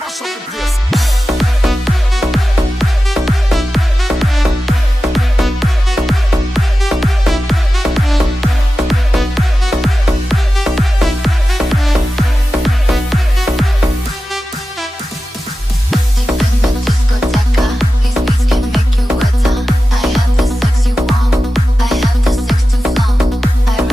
That's